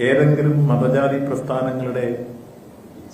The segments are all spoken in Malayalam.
ഏതെങ്കിലും മതജാതി പ്രസ്ഥാനങ്ങളുടെ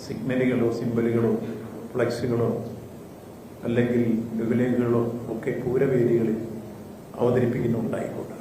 സിഗ്നലുകളോ സിമ്പലുകളോ ഫ്ലക്സുകളോ അല്ലെങ്കിൽ വിപുലേഖകളോ ഒക്കെ പൂരവേദികളിൽ അവതരിപ്പിക്കുന്നുണ്ടായിക്കോട്ടെ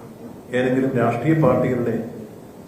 ഏതെങ്കിലും രാഷ്ട്രീയ പാർട്ടികളുടെ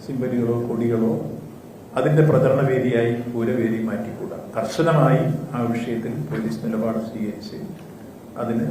സിമ്പലുകളോ കൊടികളോ അതിന്റെ പ്രചരണ വേദിയായി പൂരവേദി മാറ്റിക്കൂടാ. കർശനമായി ആ വിഷയത്തിൽ പോലീസ് നിലപാട് സ്വീകരിച്ച് അതിന്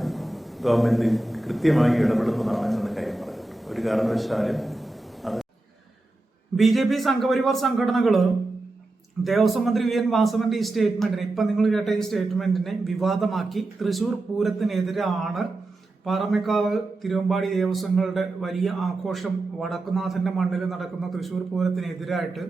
ഗവൺമെന്റ് കൃത്യമായി ഇടപെടുന്നതാണ് എന്ന കാര്യം പറഞ്ഞു ഒരു കാരണവശാലും ബി ജെ പി സംഘപരിവാർ സംഘടനകൾ ദേവസ്വം മന്ത്രി വി എൻ വാസവന്റെ ഈ സ്റ്റേറ്റ്മെന്റിനെ ഇപ്പൊ നിങ്ങൾ കേട്ട ഈ സ്റ്റേറ്റ്മെന്റിനെ വിവാദമാക്കി തൃശൂർ പൂരത്തിനെതിരാണ് പാറമേക്കാവ് തിരുവമ്പാടി ദേവസ്വങ്ങളുടെ വലിയ ആഘോഷം വടക്കുനാഥന്റെ മണ്ണിൽ നടക്കുന്ന തൃശൂർ പൂരത്തിനെതിരായിട്ട്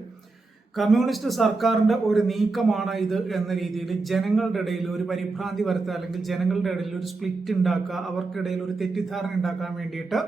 കമ്മ്യൂണിസ്റ്റ് സർക്കാരിന്റെ ഒരു നീക്കമാണ് ഇത് എന്ന രീതിയിൽ ജനങ്ങളുടെ ഇടയിൽ ഒരു പരിഭ്രാന്തി വരുത്തുക അല്ലെങ്കിൽ ജനങ്ങളുടെ ഇടയിൽ ഒരു സ്പ്ലിറ്റ് ഉണ്ടാക്കുക അവർക്കിടയിൽ ഒരു തെറ്റിദ്ധാരണ ഉണ്ടാക്കാൻ വേണ്ടിയിട്ട്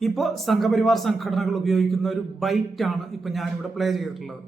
ഇപ്പോൾ സംഘപരിവാർ സംഘടനകൾ ഉപയോഗിക്കുന്ന ഒരു ബൈറ്റ് ആണ് ഇപ്പൊ ഞാനിവിടെ പ്ലേ ചെയ്തിട്ടുള്ളത്.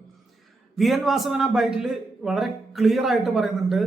വി എൻ വാസവൻ ആ ബൈറ്റിൽ വളരെ ക്ലിയർ ആയിട്ട് പറയുന്നുണ്ട്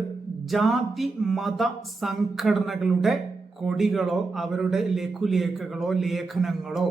ജാതി മത സംഘടനകളുടെ കൊടികളോ അവരുടെ ലഘുലേഖകളോ ലേഖനങ്ങളോ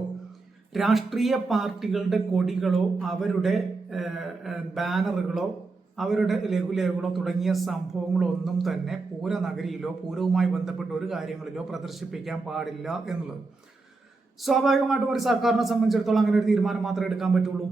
രാഷ്ട്രീയ പാർട്ടികളുടെ കൊടികളോ അവരുടെ ബാനറുകളോ അവരുടെ ലഘുലേഖകളോ തുടങ്ങിയ സംഭവങ്ങളോ ഒന്നും തന്നെ പൂരനഗരിയിലോ പൂരവുമായി ബന്ധപ്പെട്ട ഒരു കാര്യങ്ങളിലോ പ്രദർശിപ്പിക്കാൻ പാടില്ല എന്നുള്ളത്. സ്വാഭാവികമായിട്ടും ഒരു സർക്കാരിനെ സംബന്ധിച്ചിടത്തോളം അങ്ങനെ ഒരു തീരുമാനം മാത്രമേ എടുക്കാൻ പറ്റുള്ളൂ.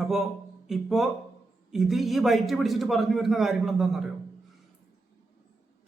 അപ്പോൾ ഇപ്പോൾ ഇത് ഈ ബൈറ്റ് പിടിച്ചിട്ട് പറഞ്ഞു വരുന്ന കാര്യങ്ങൾ എന്താണെന്നറിയോ?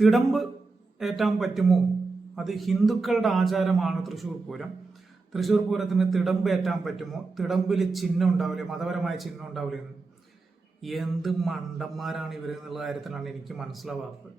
തിടമ്പ് ഏറ്റാൻ പറ്റുമോ? അത് ഹിന്ദുക്കളുടെ ആചാരമാണ് തൃശ്ശൂർ പൂരം. തൃശ്ശൂർ പൂരത്തിന് തിടമ്പ് ഏറ്റാൻ പറ്റുമോ? തിടമ്പിൽ ചിഹ്നം ഉണ്ടാവില്ലേ? മതപരമായ ചിഹ്നം ഉണ്ടാവില്ലേ എന്ത് മണ്ടന്മാരാണ് ഇവർ എന്നുള്ള കാര്യത്തിലാണ് എനിക്ക് മനസ്സിലാവാത്തത്.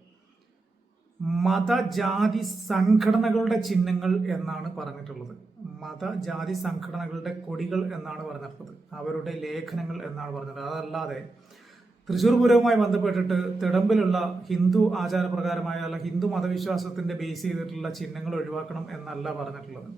മതജാതി സംഘടനകളുടെ ചിഹ്നങ്ങൾ എന്നാണ് പറഞ്ഞിട്ടുള്ളത്. മതജാതി സംഘടനകളുടെ കൊടികൾ എന്നാണ് പറഞ്ഞിട്ടുള്ളത്. അവരുടെ ലേഖനങ്ങൾ എന്നാണ് പറഞ്ഞത്. അതല്ലാതെ തൃശ്ശൂർ പൂരവുമായി ബന്ധപ്പെട്ടിട്ട് തിടമ്പിലുള്ള ഹിന്ദു ആചാരപ്രകാരമായ അല്ല ഹിന്ദു മതവിശ്വാസത്തിന്റെ ബേസ് ചെയ്തിട്ടുള്ള ചിഹ്നങ്ങൾ ഒഴിവാക്കണം എന്നല്ല പറഞ്ഞിട്ടുള്ളത്.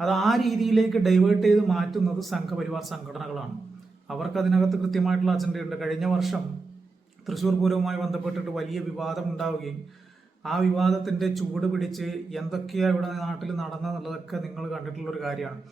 അത് ആ രീതിയിലേക്ക് ഡൈവേർട്ട് ചെയ്ത് മാറ്റുന്നത് സംഘപരിവാർ സംഘടനകളാണ്. അവർക്ക് അതിനകത്ത് കൃത്യമായിട്ടുള്ള അജണ്ടയുണ്ട് കഴിഞ്ഞ വർഷം തൃശ്ശൂർ പൂരവുമായി ബന്ധപ്പെട്ടിട്ട് വലിയ വിവാദം ഉണ്ടാവുകയും ആ വിവാദത്തിന്റെ ചൂട് പിടിച്ച് എന്തൊക്കെയാണ് ഇവിടെ നാട്ടിൽ നടന്നതെന്നുള്ളതൊക്കെ നിങ്ങൾ കണ്ടിട്ടുള്ള ഒരു കാര്യമാണ്.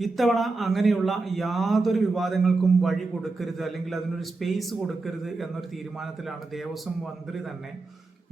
ഇത്തവണ അങ്ങനെയുള്ള യാതൊരു വിവാദങ്ങൾക്കും വഴി കൊടുക്കരുത് അല്ലെങ്കിൽ അതിനൊരു സ്പേസ് കൊടുക്കരുത് എന്നൊരു തീരുമാനത്തിലാണ് ദേവസ്വം മന്ത്രി തന്നെ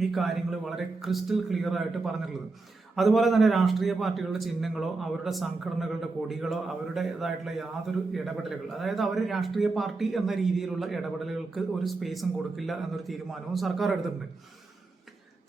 ഈ കാര്യങ്ങൾ വളരെ ക്രിസ്റ്റൽ ക്ലിയർ ആയിട്ട് പറഞ്ഞിട്ടുള്ളത്. അതുപോലെ തന്നെ രാഷ്ട്രീയ പാർട്ടികളുടെ ചിഹ്നങ്ങളോ അവരുടെ സംഘടനകളുടെ കൊടികളോ അവരുടേതായിട്ടുള്ള യാതൊരു ഇടപെടലുകൾ അതായത് അവർ രാഷ്ട്രീയ പാർട്ടി എന്ന രീതിയിലുള്ള ഇടപെടലുകൾക്ക് ഒരു സ്പേസും കൊടുക്കില്ല എന്നൊരു തീരുമാനവും സർക്കാർ എടുത്തിട്ടുണ്ട്.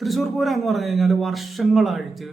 തൃശ്ശൂർ പൂരം എന്ന് പറഞ്ഞു കഴിഞ്ഞാൽ വർഷങ്ങളായിട്ട്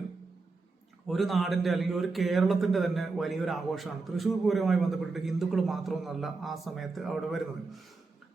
ഒരു നാടിന്റെ അല്ലെങ്കിൽ ഒരു കേരളത്തിന്റെ തന്നെ വലിയൊരു ആഘോഷമാണ്. തൃശ്ശൂർ പൂരവുമായി ബന്ധപ്പെട്ടിട്ട് ഹിന്ദുക്കൾ മാത്രമൊന്നുമല്ല ആ സമയത്ത് അവിടെ വരുന്നത്.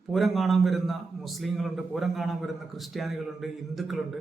പൂരം കാണാൻ വരുന്ന മുസ്ലിങ്ങളുണ്ട് പൂരം കാണാൻ വരുന്ന ക്രിസ്ത്യാനികളുണ്ട് ഹിന്ദുക്കളുണ്ട്.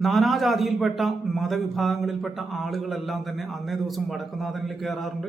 നാനാജാതിയിൽപ്പെട്ട മതവിഭാഗങ്ങളിൽപ്പെട്ട ആളുകളെല്ലാം തന്നെ അന്നേ ദിവസം വടക്കുനാഥനിൽ കയറാറുണ്ട്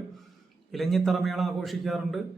ഇലഞ്ഞിത്തറമേള ആഘോഷിക്കാറുണ്ട്.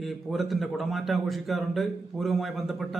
ഈ പൂരത്തിന്റെ കുടമാറ്റം ആഘോഷിക്കാറുണ്ട്. പൂരവുമായി ബന്ധപ്പെട്ട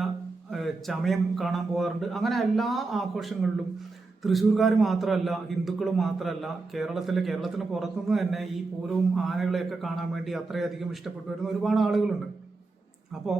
ചമയം കാണാൻ പോകാറുണ്ട് അങ്ങനെ എല്ലാ ആഘോഷങ്ങളിലും തൃശ്ശൂർക്കാർ മാത്രമല്ല ഹിന്ദുക്കൾ മാത്രമല്ല കേരളത്തിലെ കേരളത്തിന് പുറത്തുനിന്ന് തന്നെ ഈ പൂരവും ആനകളെയൊക്കെ കാണാൻ വേണ്ടി അത്രയധികം ഇഷ്ടപ്പെട്ടു വരുന്ന ഒരുപാട് ആളുകളുണ്ട്. അപ്പോൾ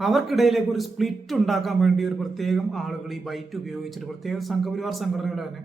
അവർക്കിടയിലേക്ക് ഒരു സ്പ്ലിറ്റ് ഉണ്ടാക്കാൻ വേണ്ടി ഒരു പ്രത്യേകം ആളുകൾ ഈ ബൈറ്റ് ഉപയോഗിച്ചിട്ട് പ്രത്യേകം സംഘപരിവാർ സംഘടനകൾ തന്നെ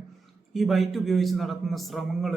ഈ ബൈറ്റ് ഉപയോഗിച്ച് നടത്തുന്ന ശ്രമങ്ങൾ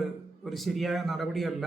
ഒരു ശരിയായ നടപടിയല്ല.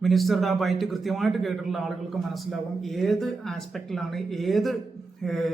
മിനിസ്റ്ററുടെ ആ ബൈറ്റ് കൃത്യമായിട്ട് കേട്ടിട്ടുള്ള ആളുകൾക്ക് മനസ്സിലാവും ഏത് ആസ്പെക്റ്റിലാണ് ഏത്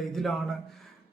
ഇതിലാണ്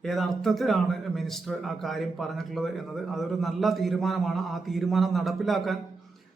ഏത് അർത്ഥത്തിലാണ് മിനിസ്റ്റർ ആ കാര്യം പറഞ്ഞിട്ടുള്ളത് എന്നത് അതൊരു നല്ല തീരുമാനമാണ്. ആ തീരുമാനം നടപ്പിലാക്കാൻ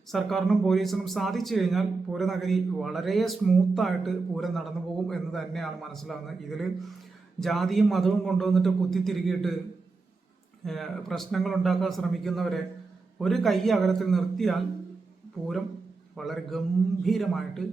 സർക്കാരിനും പോലീസിനും സാധിച്ചു കഴിഞ്ഞാൽ പൂരനഗരി വളരെ സ്മൂത്തായിട്ട് പൂരം നടന്നു പോകും എന്ന് തന്നെയാണ് മനസ്സിലാവുന്നത്. ഇതിൽ ജാതിയും മതവും കൊണ്ടുവന്നിട്ട് കുത്തിത്തിരികിയിട്ട് പ്രശ്നങ്ങൾ ഉണ്ടാക്കാൻ ശ്രമിക്കുന്നവരെ ഒരു കൈ അകലത്തിൽ നിർത്തിയാൽ പൂരം വളരെ ഗംഭീരമായിട്ട്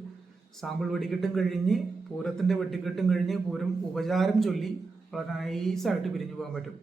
സാമ്പിൾ വെടിക്കെട്ടും കഴിഞ്ഞ് പൂരത്തിന്റെ വെട്ടിക്കെട്ടും കഴിഞ്ഞ് പൂരം ഉപചാരം ചൊല്ലി വളരെ നൈസായിട്ട് പിരിഞ്ഞു പോകാൻ പറ്റും.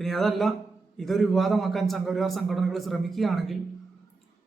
ഇനി അതല്ല ഇതൊരു വിവാദമാക്കാൻ സംഘപരിവാർ സംഘടനകൾ ശ്രമിക്കുകയാണെങ്കിൽ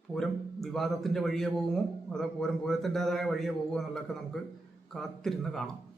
പൂരം വിവാദത്തിന്റെ വഴിയെ പോകുമോ? അതോ പൂരം പൂരത്തിന്റെതായ വഴിയെ പോകുമോ എന്നുള്ളതൊക്കെ നമുക്ക് കാത്തിരുന്ന് കാണാം.